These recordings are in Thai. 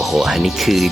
อ้โห อันนี้คือ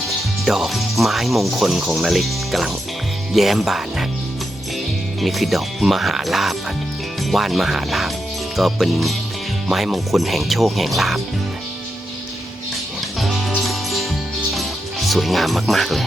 ดอกไม้มงคลของนาเล็กกำลังแย้มบานนะนี่คือดอกมหาลาบว่านมหาลาบก็เป็นไม้มงคลแห่งโชคแห่งลาบ สวยงามมาก ๆ เลย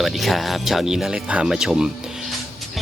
สวัสดีครับเช้านี้นาเล็กพามาชม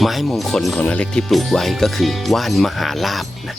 ไม้มงคลของนาเล็กที่ปลูกไว้ก็คือว่านมหาลาบนะ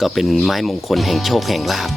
ก็เป็นไม้มงคลแห่งโชคแห่งลาบ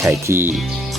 ใครที่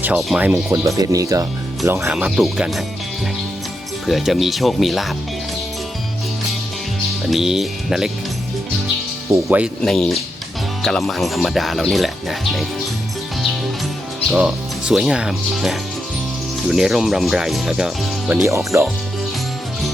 ชอบไม้มงคลประเภทนี้ก็ลองหามาปลูกกันนะเผื่อจะมีโชคมีลาบอันนี้นาเล็กปลูกไว้ในกระมังธรรมดาเรานี่แหละนะก็สวยงามนะ อยู่ในร่มรำไรแล้วก็วันนี้ออกดอก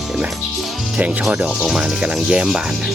เห็นไหมแทงช่อดอกออกมาเนี่ยกำลังแย้มบานนะ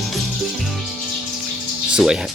สวยฮะ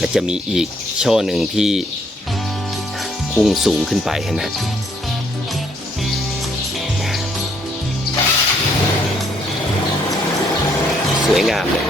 ก็จะมีอีกช่อหนึ่งที่พุ่งสูงขึ้นไปเห็นไหมสวยงามเลย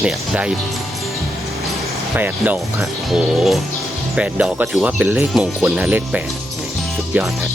เนี่ยได้ แปดดอกฮะโอ้โหแปดดอกก็ถือว่าเป็นเลขมงคลนะเลขแปดสุดยอดฮะ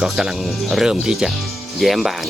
ก็กำลังเริ่มที่จะแย้มบาน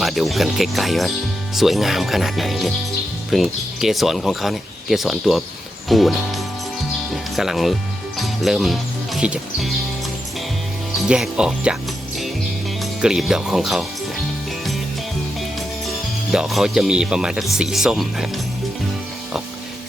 มาดูกันใกล้ๆว่าสวยงามขนาดไหนเนี่ยพิ่งเกสรของเขาเนี่ยเกสรตัวผู้นะกำลังเริ่มที่จะแยกออกจากกลีบดอกของเขา ดอกเขาจะมีประมาณสักสีส้มฮะออก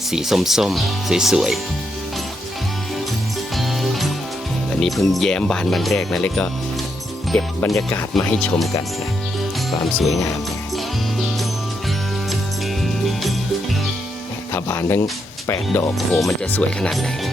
สีส้มส้มสวยๆ อันนี้เพิ่งแย้มบานวันแรกนะแล้วก็เก็บบรรยากาศมาให้ชมกันนะความสวยงาม ถ้าบานทั้งแปดดอกโหมันจะสวยขนาดไหนนี่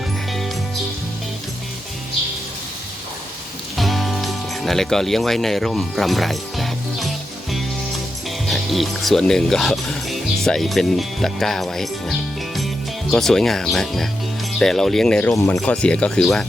นะแล้วก็เลี้ยงไว้ในร่มรำไร อีกส่วนหนึ่งก็ใส่เป็นตะกร้าไว้นะก็สวยงามนะนะแต่เราเลี้ยงในร่มมันข้อเสียก็คือว่า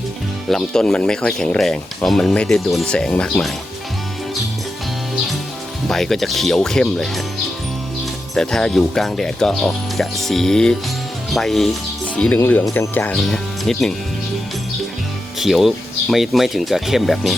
ลำต้นมันไม่ค่อยแข็งแรง เพราะมันไม่ได้โดนแสงมากมาย ใบก็จะเขียวเข้มเลยฮะแต่ถ้าอยู่กลางแดดก็ออกจะสีใบสีเหลืองๆจางๆนะนิดหนึ่งเขียวไม่ไม่ถึงกับเข้มแบบนี้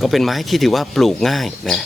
ก็เป็นไม้ที่ถือว่าปลูกง่ายนะ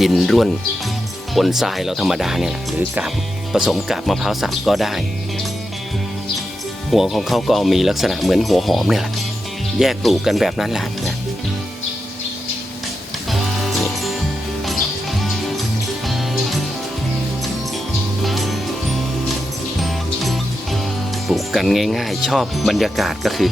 ดินร่วนปนทรายเราธรรมดาเนี่ยแหละหรือกาบผสมกาบมะพร้าวสับก็ได้ หัวของเขาก็มีลักษณะเหมือนหัวหอมเนี่ยแหละแยกปลูกกันแบบนั้นแหละนะปลูกกันง่ายๆ ชอบบรรยากาศก็คือ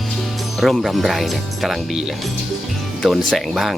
ร่มรำไรเนี่ยกำลังดีเลย โดนแสงบ้าง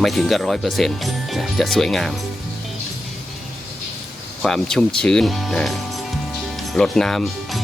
ไม่ถึงกับร้อยเปอร์เซ็นต์ จะสวยงาม ความชุ่มชื้นนะลดน้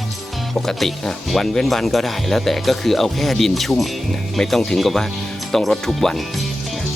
ำปกตินะวันเว้นวันก็ได้แล้วแต่ก็คือเอาแค่ดินชุ่มนะไม่ต้องถึงกับว่าต้องรดทุกวันนะ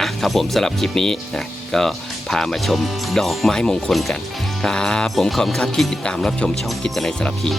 อะครับผมสำหรับคลิปนี้นะก็พามาชมดอกไม้มงคลกันครับผมขอบคุณครับที่ติดตามรับชมช่องกิจในสารพี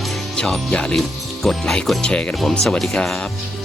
ชอบอย่าลืมกดไลค์กดแชร์กันผม สวัสดีครับ